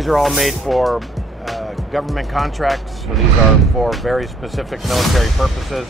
These are all made for uh, government contracts. So these are for very specific military purposes.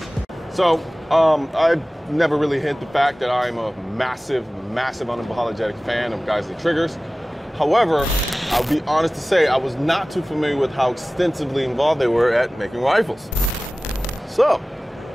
So um, I never really hid the fact that I'm a massive, massive unapologetic fan of Geissele triggers. However, I'll be honest to say I was not too familiar with how extensively involved they were at making rifles. So,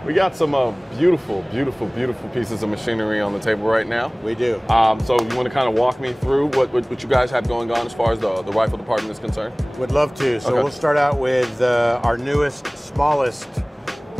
we got some uh, beautiful, beautiful, beautiful pieces of machinery on the table right now. We do. Um, so you want to kind of walk me through what, what, what, you guys have going on as far as the, the rifle department is concerned? Would love to. So Okay. we'll start out with uh, our newest, smallest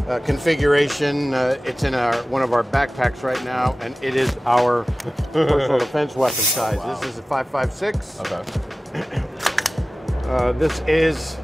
uh, configuration. Uh, it's in our one of our backpacks right now, and it is our personal defense weapon size. This is a 5.56. Okay. Uh, this is,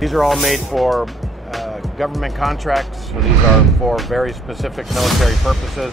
these are all made for government contracts. So these are for very specific military purposes.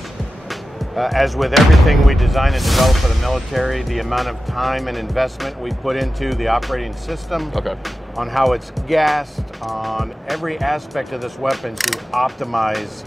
Uh, as with everything we design and develop for the military, the amount of time and investment we put into the operating system, Okay. on how it's gassed, on every aspect of this weapon to optimize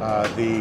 uh, the,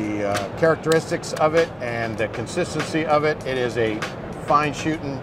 the uh, characteristics of it and the consistency of it. It is a fine shooting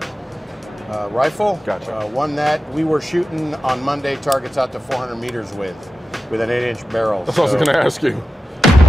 uh, rifle. Gotcha. Uh, one that we were shooting on Monday targets out to 400 meters with, with an 8 inch barrel. That's what I was going to ask you.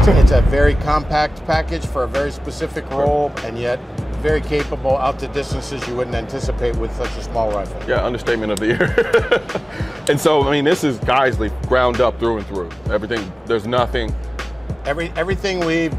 It's a very compact package for a very specific role and yet very capable out to distances you wouldn't anticipate with such a small rifle. Yeah, understatement of the year. and so, I mean, this is Geissele ground up through and through. Everything, there's nothing. Every, everything we've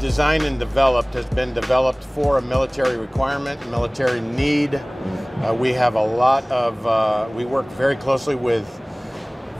designed and developed has been developed for a military requirement, military need. Uh, we have a lot of, uh, we work very closely with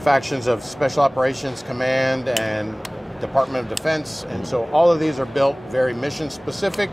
factions of Special Operations Command and Department of Defense. And so all of these are built very mission specific.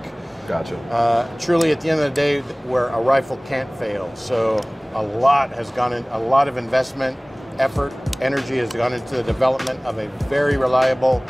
Gotcha. Uh, truly, at the end of the day, where a rifle can't fail. So a lot has gone in, a lot of investment, effort, energy has gone into the development of a very reliable,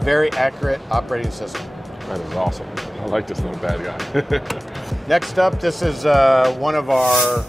very accurate operating system. That is awesome. I like this little bad guy. Next up, this is uh, one of our.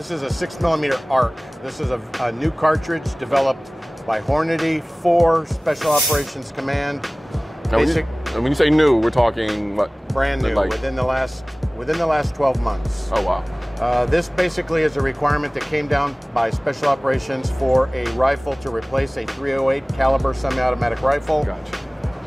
This is a six millimeter arc. This is a, a new cartridge developed by Hornady for Special Operations Command. Now, when, you, Basic, and when you say new, we're talking what? brand new, like- within the last within the last 12 months. Oh wow. Uh, this basically is a requirement that came down by Special Operations for a rifle to replace a 308 caliber semi-automatic rifle Gotcha.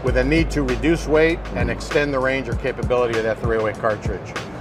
with a need to reduce weight and extend the range or capability of that 308 cartridge.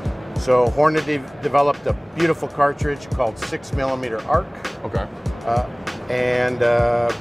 So Hornady developed a beautiful cartridge called six millimeter arc, Okay. uh, and uh,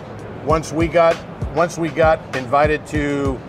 once we got once we got invited to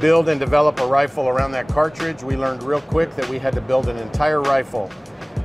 build and develop a rifle around that cartridge, we learned real quick that we had to build an entire rifle,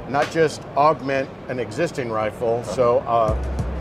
not just augment an existing rifle. So uh,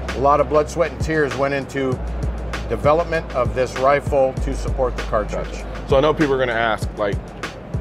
a lot of blood, sweat, and tears went into development of this rifle to support the cartridge. Gotcha. So I know people are going to ask, like,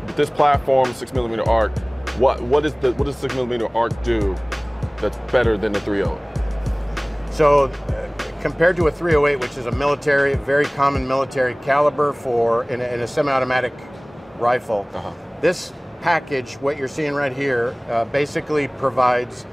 with this platform, six millimeter arc, what what is the what does six millimeter arc do that's better than the 30? So, uh, compared to a 308, which is a military, very common military caliber for in a, in a semi-automatic rifle, Uh-huh. this package, what you're seeing right here, uh, basically provides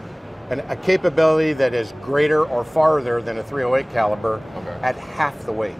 an, a capability that is greater or farther than a 308 caliber Okay. at half the weight.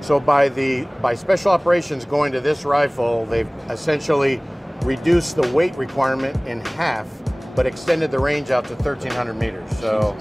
So by the by special operations going to this rifle, they've essentially reduced the weight requirement in half, but extended the range out to 1,300 meters. So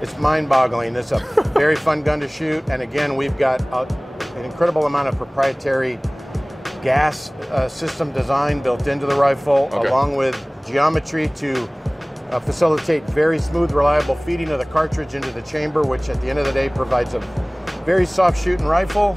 it's mind-boggling. It's a very fun gun to shoot, and again, we've got a, an incredible amount of proprietary gas uh, system design built into the rifle, Okay. along with geometry to uh, facilitate very smooth, reliable feeding of the cartridge into the chamber, which at the end of the day provides a very soft shooting rifle.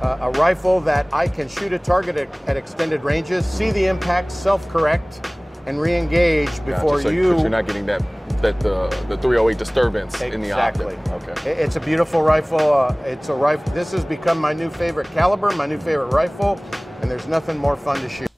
Uh, a rifle that I can shoot a target at, at extended ranges, see the impact, self-correct, and re-engage before Gotcha. So you. you're not getting that that the the 308 disturbance in the Exactly. optic. Okay. It's a beautiful rifle. Uh, it's a rifle. This has become my new favorite caliber, my new favorite rifle, and there's nothing more fun to shoot.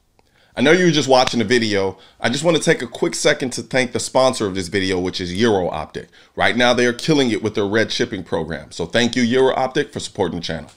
I know you were just watching the video. I just want to take a quick second to thank the sponsor of this video, which is Euro Optic. Right now, they are killing it with their red shipping program. So thank you, Euro Optic, for supporting the channel.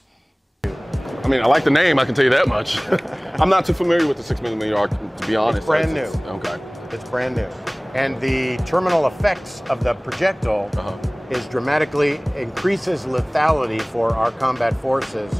I mean, I like the name. I can tell you that much. I'm not too familiar with the six millimeter arc, to be honest. It's brand It's- new. Okay. It's brand new. And the terminal effects of the projectile Uh-huh. is dramatically increases lethality for our combat forces,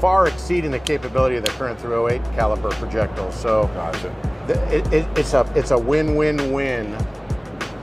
far exceeding the capability of the current 308 caliber projectile. So Gotcha. the- it, it, it's a it's a win-win-win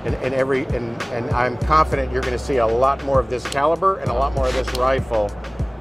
in, in every, and, and I'm confident you're going to see a lot more of this caliber and a lot more of this rifle.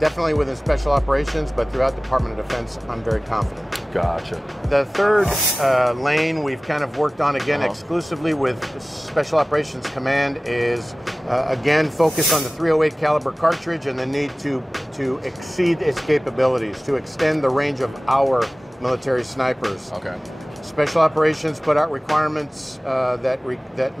Definitely within special operations, but throughout Department of Defense, I'm very confident. Gotcha. The third uh, lane we've kind of worked on again Uh-huh. exclusively with Special Operations Command is uh, again focused on the 308 caliber cartridge and the need to to exceed its capabilities, to extend the range of our military snipers. Okay. Special Operations put out requirements uh, that re- that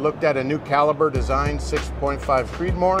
looked at a new caliber design, 6.5 Creedmoor,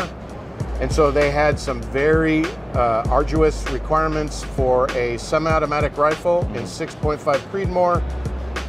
and so they had some very uh, arduous requirements for a semi-automatic rifle in 6.5 Creedmoor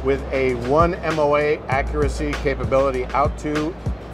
with a one MOA accuracy capability out to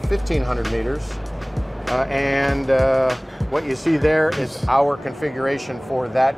1,500 meters. Uh, and uh, what you see there is our configuration for that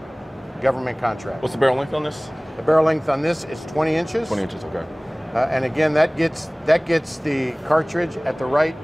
government contract. What's the barrel length on this? The barrel length on this is 20 inches. 20 inches. Okay. Uh, and again, that gets that gets the cartridge at the right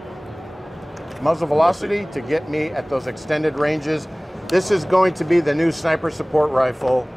muzzle velocity to get me at those extended ranges. This is going to be the new sniper support rifle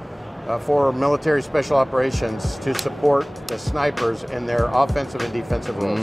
uh, for military special operations to support the snipers in their offensive and defensive roles.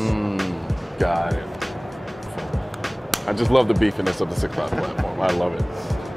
Got it. I just love the beefiness of the six five platform. I love it.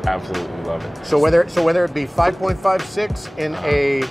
Absolutely love it. So whether so whether it be 5.56 in a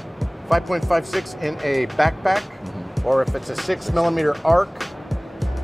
5.56 in a backpack, or if it's a six millimeter arc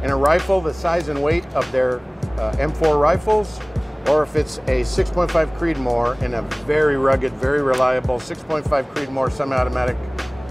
in a rifle, the size and weight of their uh, M4 rifles, or if it's a 6.5 Creedmoor in a very rugged, very reliable 6.5 Creedmoor semi-automatic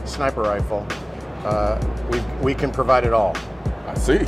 sniper rifle, uh, we we can provide it all. I see.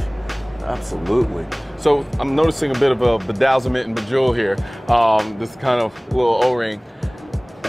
Absolutely. So I'm noticing a bit of a bedazzlement and bejewel here. Um, this kind of little O-ring.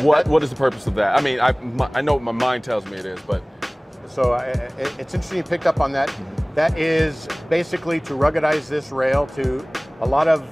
What what is the purpose of that? I mean, I my, I know what my mind tells me it is, but So it- it's interesting you picked up on that. That is basically to ruggedize this rail to a lot of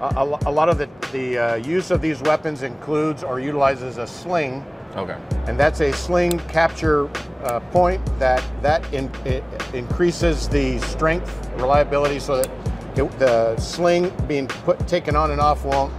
a, a lot of the, the uh, use of these weapons includes or utilizes a sling, okay. and that's a sling capture uh, point that that in, it increases the strength, reliability, so that it, the sling being put taken on and off won't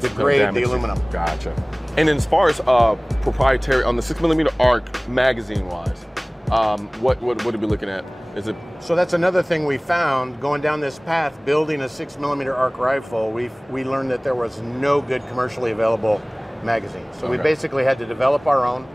degrade the aluminum. Gotcha. And as far as uh, proprietary on the six millimeter arc magazine wise, um, what what would it be looking at? Is it So that's another thing we found going down this path, building a six millimeter arc rifle. We we learned that there was no good commercially available magazine. So we basically had to develop our own.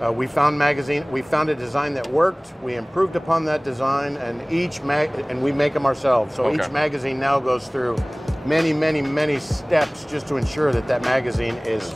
Uh, we found magazine. We found a design that worked. We improved upon that design, and each mag and we make them ourselves. So Okay. each magazine now goes through many, many, many steps just to ensure that that magazine is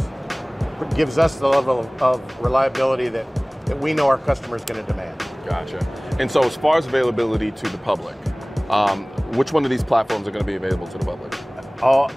gives us the level of, of reliability that that we know our customer is going to demand. Gotcha. And so, as far as availability to the public, um, which one of these platforms are going to be available to the public? all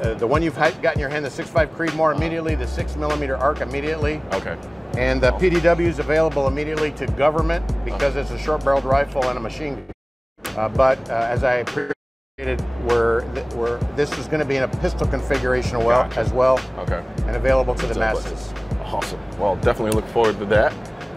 uh, the one you've had, got in your hand, the 6.5 Creedmoor immediately, the 6 millimeter arc immediately, Okay. and the PDW is available immediately to government because it's a short barreled rifle and a machine gun. Uh, but uh, as I appreciated, we're, th- we're, this is going to be in a pistol configuration as well, Gotcha. as well Okay. and available to the masses. Awesome. Well, definitely look forward to that.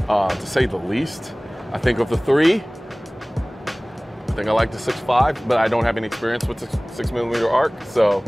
Uh, to say the least, I think of the three, I think I like the six five, but I don't have any experience with six, six millimeter arc, so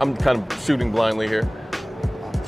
I'm kind of shooting blindly here.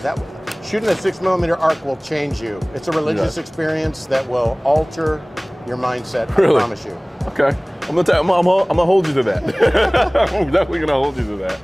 That shooting a 6 millimeter arc will change you. It's a religious experience that will alter your mindset. Really? I promise you. Okay, I'm gonna, I'm, I'm, I'm gonna hold you to that. I'm definitely gonna hold you to that.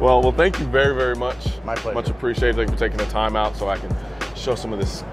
Well, well, thank you very, very much. My pleasure. Much appreciated. Thank you for taking the time out so I can show some of this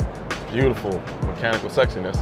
beautiful mechanical sexiness.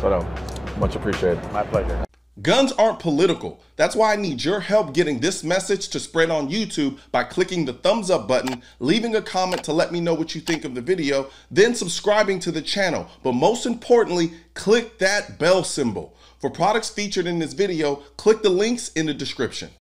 But uh, much appreciated. My pleasure. Guns aren't political. That's why I need your help getting this message to spread on YouTube by clicking the thumbs up button, leaving a comment to let me know what you think of the video, then subscribing to the channel. But most importantly, click that bell symbol. For products featured in this video, click the links in the description.